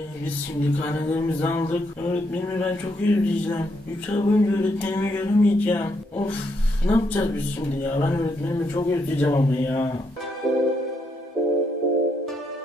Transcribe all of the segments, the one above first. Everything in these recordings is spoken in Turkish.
Biz şimdi karnelerimizi aldık. Öğretmenimi ben çok özleyeceğim. Üç ay boyunca öğretmenimi göremeyeceğim. Of ne yapacağız biz şimdi ya? Ben öğretmenimi çok özleyeceğim ama ya.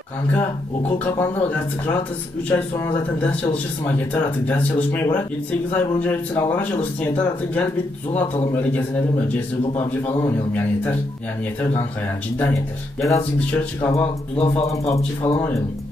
Kanka okul kapandı ama artık rahatız. 3 ay sonra zaten ders çalışırsın bak yeter artık ders çalışmayı bırak. 7-8 ay boyunca hepsini Allah'a çalışsın yeter artık gel bir zula atalım böyle gezinelim böyle CSGO PUBG falan oynayalım yani yeter. Yani yeter kanka yani cidden yeter. Gel azıcık dışarı çık hava al. Zula falan PUBG falan oynayalım.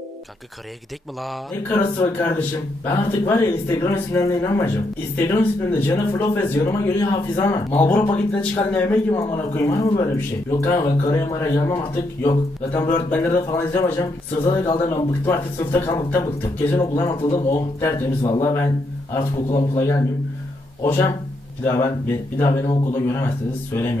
Kanka karaya gidek mi la? Ne karısı var kardeşim? Ben artık var ya Instagram isimlerine inanmayacağım. Instagram isminde Jennifer Lopez yanıma geliyor Hafizana. Marlboro paketine çıkan nevme gibi amına koyayım var mı böyle bir şey? Yok kanka ben karaya maraya gelmem artık yok. Zaten bu öğretmenleri de falan izlemeyeceğim. Sınıfta da kaldım ben bıktım artık sınıfta kalmaktan bıktım. Geçen okuldan atıldım oh tertemiz vallahi ben artık okula okula gelmeyeyim. Hocam bir daha ben bir, daha beni okulda göremezsiniz söyleyeyim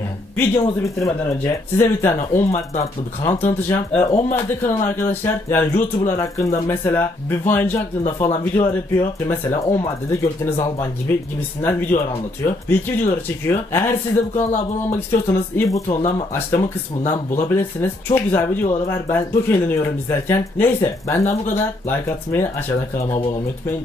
yani. Videomuzu bitirmeden önce size bir tane 10 madde adlı bir kanal tanıtacağım. Ee, 10 madde kanalı arkadaşlar yani YouTuber'lar hakkında mesela bir Vine'ci hakkında falan videolar yapıyor. Mesela 10 maddede Gökdeniz Alban gibi gibisinden videolar anlatıyor. Bir iki videoları çekiyor. Eğer siz de bu kanala abone olmak istiyorsanız iyi butonundan açıklama kısmından bulabilirsiniz. Çok güzel videoları var. Ben çok eğleniyorum izlerken. Neyse benden bu kadar. Like atmayı, aşağıdan kanalıma abone olmayı unutmayın.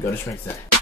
Görüşmek üzere.